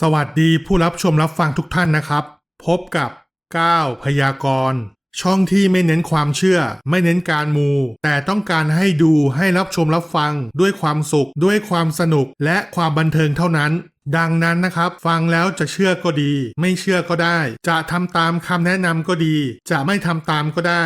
สวัสดีผู้รับชมรับฟังทุกท่านนะครับ พบกับก้าวพยากรณ์ ช่องที่ไม่เน้นความเชื่อ ไม่เน้นการมู แต่ต้องการให้ดูให้รับชมรับฟัง ด้วยความสุข ด้วยความสนุกและความบันเทิงเท่านั้น ดังนั้นนะครับ ฟังแล้วจะเชื่อก็ดี ไม่เชื่อก็ได้ จะทำตามคำแนะนำก็ดี จะไม่ทำตามก็ได้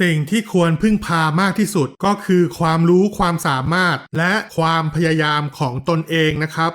สิ่งที่ควรพึ่งพามากที่สุดก็คือความรู้ความสามารถ และความพยายามของตนเองนะครับ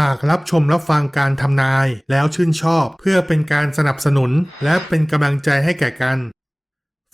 หากรับชมรับฟังการทำนายแล้วชื่นชอบ เพื่อเป็นการสนับสนุน และเป็นกำลังใจให้แก่กัน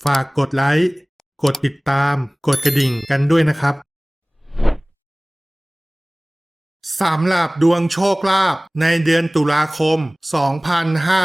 ฝากกดไลค์ กดติดตาม กดกระดิ่งกันด้วยนะครับสำหรับดวงโชคลาภในเดือนตุลาคม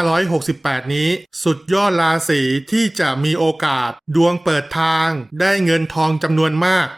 2568 นี้ สุดยอดราศีที่จะมีโอกาสดวงเปิดทาง ได้เงินทองจำนวนมาก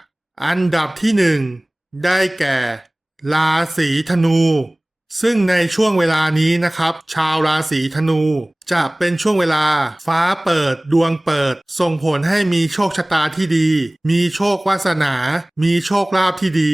อันดับที่หนึ่งได้แก่ ราศีธนู ซึ่งในช่วงเวลานี้นะครับ ชาวราศีธนู จะเป็นช่วงเวลา ฟ้าเปิดดวงเปิด ส่งผลให้มีโชคชะตาที่ดี มีโชควาสนา มีโชคลาภที่ดี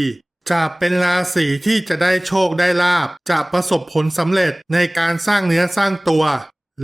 จะเป็นราศีที่จะได้โชคได้ลาบ จะประสบผลสำเร็จในการสร้างเนื้อสร้างตัว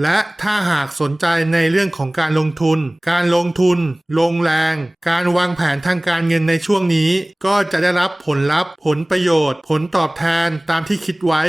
และถ้าหากสนใจในเรื่องของการลงทุน การลงทุน ลงแรง การวางแผนทางการเงินในช่วงนี้ ก็จะได้รับผลลัพธ์ ผลประโยชน์ ผลตอบแทนตามที่คิดไว้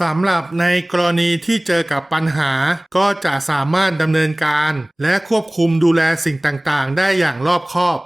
สำหรับในกรณีที่เจอกับปัญหา ก็จะสามารถดำเนินการ และควบคุมดูแลสิ่งต่างๆ ได้อย่างรอบคอบ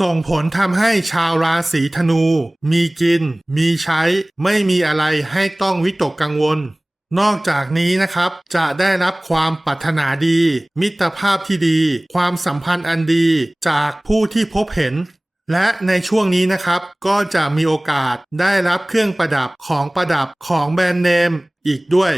ส่งผลทำให้ชาวราศีธนู มีกิน มีใช้ ไม่มีอะไรให้ต้องวิตกกังวล นอกจากนี้นะครับ จะได้รับความปรารถนาดี มิตรภาพที่ดี ความสัมพันธ์อันดีจากผู้ที่พบเห็น และในช่วงนี้นะครับ ก็จะมีโอกาสได้รับเครื่องประดับของประดับของแบรนด์เนมอีกด้วย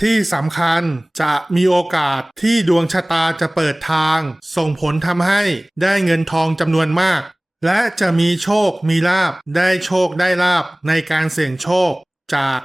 ที่สำคัญจะมีโอกาสที่ดวงชะตาจะเปิดทาง ส่งผลทำให้ได้เงินทองจำนวนมาก และจะมีโชคมีลาบได้โชคได้ลาบในการเสี่ยงโชคจาก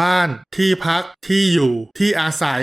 บ้านที่พักที่อยู่ที่อาศัย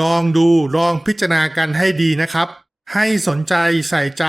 ลองดูลองพิจารณากันให้ดีนะครับ ให้สนใจใส่ใจ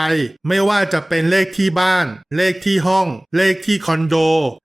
ไม่ว่าจะเป็นเลขที่บ้าน เลขที่ห้อง เลขที่คอนโด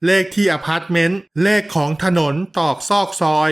เลขที่อพาร์ตเมนต์เลขของถนนตอกซอกซอย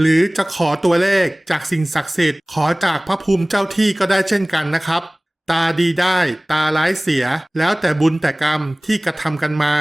หรือจะขอตัวเลขจากสิ่งศักดิ์สิทธิ์ ขอจากพระภูมิเจ้าที่ก็ได้เช่นกันนะครับตาดีได้ตาร้ายเสีย แล้วแต่บุญแต่กรรมที่กระทำกันมา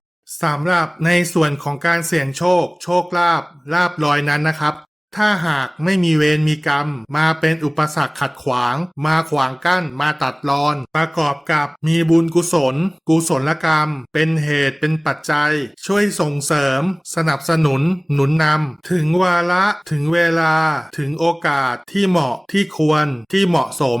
สำหรับในส่วนของการเสี่ยงโชค โชคลาภลาบลอยนั้นนะครับ ถ้าหากไม่มีเวรมีกรรม มาเป็นอุปสรรคขัดขวาง มาขวางกั้น มาตัดรอน ประกอบกับมีบุญกุศล กุศลกรรม เป็นเหตุเป็นปัจจัย ช่วยส่งเสริม สนับสนุน หนุนนำถึงวาระถึงเวลา ถึงโอกาสที่เหมาะที่ควรที่เหมาะสม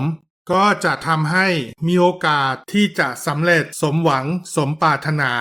ก็จะทำให้มีโอกาสที่จะสำเร็จสมหวังสมปรารถนา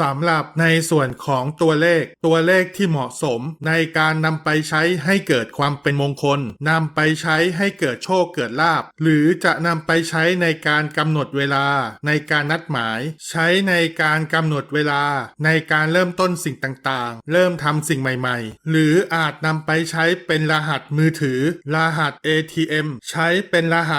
สำหรับในส่วนของตัวเลข ตัวเลขที่เหมาะสม ในการนำไปใช้ให้เกิดความเป็นมงคลนำไปใช้ให้เกิดโชคเกิดลาบ หรือจะนำไปใช้ในการกำหนดเวลา ในการนัดหมาย ใช้ในการกำหนดเวลา ในการเริ่มต้นสิ่งต่างๆ เริ่มทำสิ่งใหม่ๆ หรืออาจนำไปใช้เป็นรหัสมือถือ รหัส ATM ใช้เป็นรหั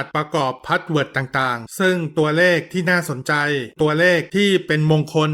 สประกอบพาสเวิร์ดต่างๆ ซึ่งตัวเลขที่น่าสนใจ ตัวเลขที่เป็นมงคล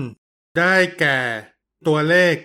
ได้แก่ ตัวเลข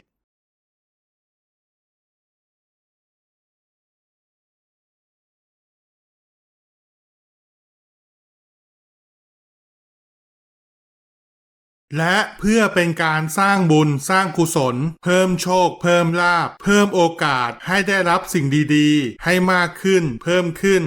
และเพื่อเป็นการสร้างบุญสร้างกุศล เพิ่มโชค เพิ่มลาภเพิ่มโอกาสให้ได้รับสิ่งดีๆ ให้มากขึ้น เพิ่มขึ้น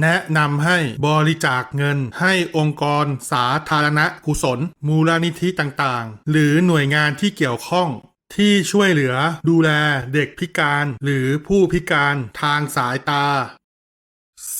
แนะนำให้บริจาคเงินให้องค์กรสาธารณกุศล มูลนิธิต่างๆ หรือหน่วยงานที่เกี่ยวข้อง ที่ช่วยเหลือดูแลเด็กพิการหรือผู้พิการทางสายตา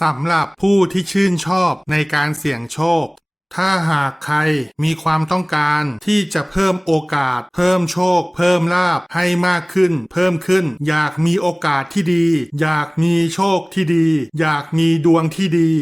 สำหรับผู้ที่ชื่นชอบในการเสี่ยงโชค ถ้าหากใครมีความต้องการที่จะเพิ่มโอกาส เพิ่มโชค เพิ่มลาบให้มากขึ้น เพิ่มขึ้น อยากมีโอกาสที่ดี อยากมีโชคที่ดี อยากมีดวงที่ดี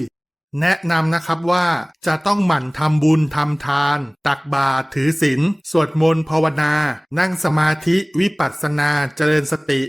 แนะนำนะครับว่าจะต้องหมั่นทำบุญทำทาน ตักบาตรถือศีลสวดมนต์ภาวนา นั่งสมาธิวิปัสสนาเจริญสติ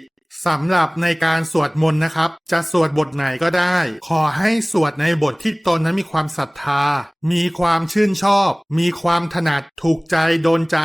สำหรับในการสวดมนต์นะครับ จะสวดบทไหนก็ได้ ขอให้สวดในบทที่ตนนั้นมีความศรัทธา มีความชื่นชอบ มีความถนัดถูกใจโดนใจ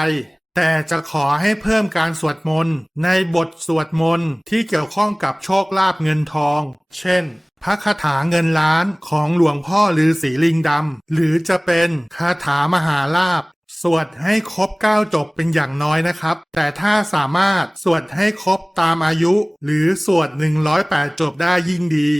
แต่จะขอให้เพิ่มการสวดมนต์ในบทสวดมนต์ที่เกี่ยวข้องกับโชคลาภเงินทอง เช่นพระคาถาเงินล้านของหลวงพ่อฤาษีลิงดำ หรือจะเป็นคาถามหาลาภ สวดให้ครบ 9 จบเป็นอย่างน้อยนะครับ แต่ถ้าสามารถสวดให้ครบตามอายุ หรือสวด 108 จบได้ยิ่งดี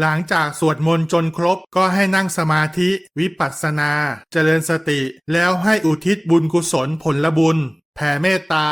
หลังจากสวดมนต์จนครบก็ให้นั่งสมาธิ วิปัสสนา เจริญสติ แล้วให้อุทิศบุญกุศลผลบุญ แผ่เมตตา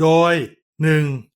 โดย 1.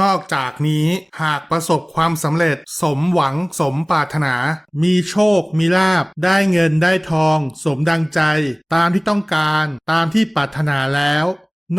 นอกจากนี้หากประสบความสำเร็จ สมหวังสมปรารถนา มีโชคมีลาบ ได้เงินได้ทอง สมดังใจ ตามที่ต้องการตามที่ปรารถนาแล้ว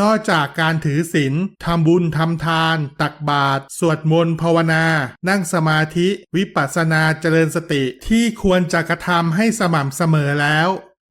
นอกจากการถือศีลทำบุญทำทาน ตักบาตรสวดมนต์ภาวนา นั่งสมาธิ วิปัสสนาเจริญสติที่ควรจะกระทำให้สม่ำเสมอแล้ว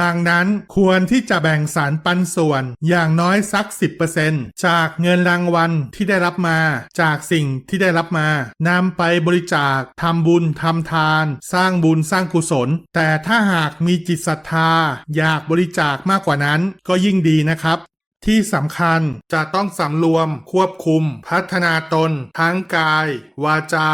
ดังนั้นควรที่จะแบ่งสารปันส่วนอย่างน้อยสัก 10%จากเงินรางวัลที่ได้รับมา จากสิ่งที่ได้รับมานำไปบริจาคทำบุญทำทาน สร้างบุญสร้างกุศล แต่ถ้าหากมีจิตศรัทธา อยากบริจาคมากกว่านั้นก็ยิ่งดีนะครับที่สำคัญจะต้องสำรวมควบคุม พัฒนาตน ทั้งกาย วาจา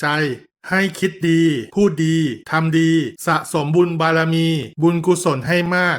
ใจ ให้คิดดี พูดดี ทำดี สะสมบุญบารมี บุญกุศลให้มาก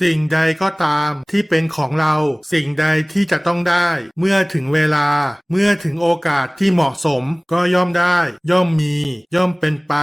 สิ่งใดก็ตามที่เป็นของเรา สิ่งใดที่จะต้องได้ เมื่อถึงเวลา เมื่อถึงโอกาสที่เหมาะสม ก็ย่อมได้ ย่อมมี ย่อมเป็นไป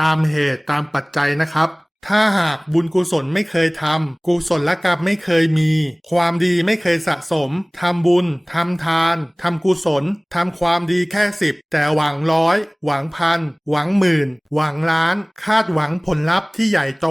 ตามเหตุตามปัจจัยนะครับ ถ้าหากบุญกุศลไม่เคยทำกุศลลกรรมไม่เคยมี ความดีไม่เคยสะสมทำบุญทำทานทำกุศลทำความดีแค่สิบแต่หวังร้อย หวังพัน หวังหมื่น หวังล้าน คาดหวังผลลัพธ์ที่ใหญ่โต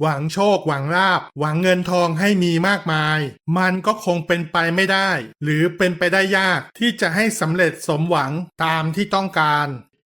หวังโชค หวังลาบ หวังเงินทองให้มีมากมาย มันก็คงเป็นไปไม่ได้ หรือเป็นไปได้ยากที่จะให้สำเร็จสมหวังตามที่ต้องการ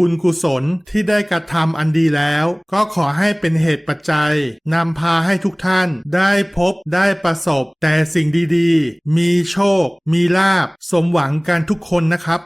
ุุญกุศลที่ได้กระทำอันดีแล้ว ก็ขอให้เป็นเหตุปัจจัยนำพาให้ทุกท่านได้พบได้ประสบ แต่สิ่งดีๆ มีโชค มีลาบ สมหวังกันทุกคนนะครับ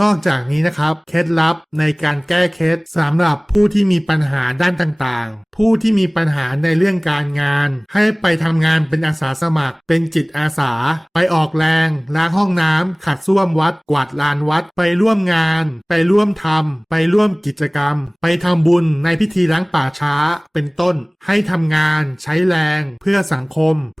นอกจากนี้นะครับเคล็ดลับในการแก้เคล็ดสำหรับผู้ที่มีปัญหาด้านต่างๆ ผู้ที่มีปัญหาในเรื่องการงาน ให้ไปทำงานเป็นอาสาสมัคร เป็นจิตอาสา ไปออกแรงล้างห้องน้ำขัดส้วมวัด กวาดลานวัด ไปร่วมงาน ไปร่วมทำไปร่วมกิจกรรม ไปทำบุญในพิธีล้างป่าช้า เป็นต้น ให้ทำงาน ใช้แรง เพื่อสังคม เ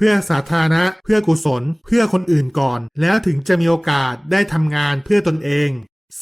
พื่อสาธารณะ เพื่อกุศล เพื่อคนอื่นก่อน แล้วถึงจะมีโอกาสได้ทำงานเพื่อตนเอง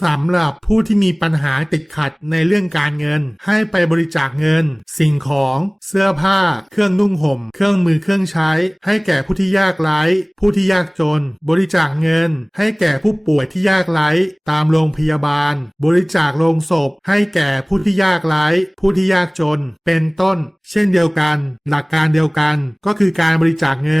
สำหรับผู้ที่มีปัญหาติดขัดในเรื่องการเงิน ให้ไปบริจาคเงิน สิ่งของเสื้อผ้า เครื่องนุ่งห่ม เครื่องมือเครื่องใช้ ให้แก่ผู้ที่ยากไร้ ผู้ที่ยากจน บริจาคเงิน ให้แก่ผู้ป่วยที่ยากไร้ ตามโรงพยาบาล บริจาคโลงศพ ให้แก่ผู้ที่ยากไร้ ผู้ที่ยากจน เป็นต้น เช่นเดียวกัน หลักการเดียวกันก็คือการบริจาคเงิ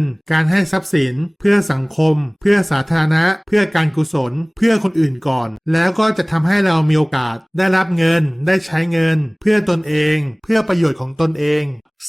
น การให้ทรัพย์สิน เพื่อสังคม เพื่อสาธารณะ เพื่อการกุศล เพื่อคนอื่นก่อนแล้วก็จะทำให้เรามีโอกาสได้รับเงิน ได้ใช้เงิน เพื่อตนเอง เพื่อประโยชน์ของตนเอง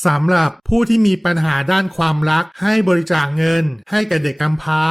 สำหรับผู้ที่มีปัญหาด้านความรักให้บริจาคเงิน ให้แก่เด็กกำพร้า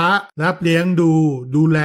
รับเลี้ยงดู ดูแล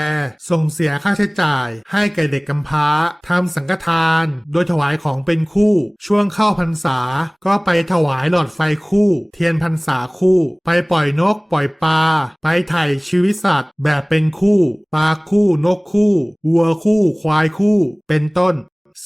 ส่งเสียค่าใช้จ่าย ให้แก่เด็กกำพร้าทำสังฆทาน โดยถวายของเป็นคู่ ช่วงเข้าพรรษา ก็ไปถวายหลอดไฟคู่ เทียนพรรษาคู่ ไปปล่อยนกปล่อยปลาไปไถ่ชีวิตสัตว์ แบบเป็นคู่ปลาคู่นกคู่วัวคู่ควายคู่ เป็นต้น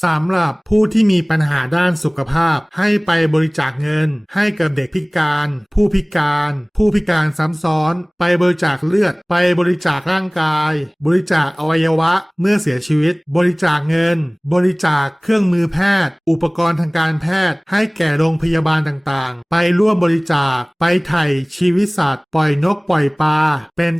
สำหรับผู้ที่มีปัญหาด้านสุขภาพ ให้ไปบริจาคเงิน ให้กับเด็กพิการ ผู้พิการ ผู้พิการซ้ำซ้อน ไปบริจาคเลือด ไปบริจาคร่างกาย บริจาคอวัยวะเมื่อเสียชีวิต บริจาคเงิน บริจาคเครื่องมือแพทย์ อุปกรณ์ทางการแพทย์ ให้แก่โรงพยาบาลต่างๆ ไปร่วมบริจาค ไปไถ่ชีวิตสัตว์ ปล่อยนกปล่อยปลา เป็น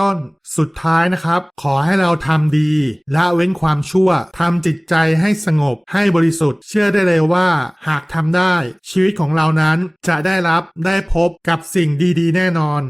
ต้น สุดท้ายนะครับ ขอให้เราทำดี ละเว้นความชั่ว ทำจิตใจให้สงบบให้บริสุทธิ์ เชื่อได้เลยว่า หากทำได้ ชีวิตของเรานั้นจะได้รับได้พบกับสิ่งดีๆ แน่นอน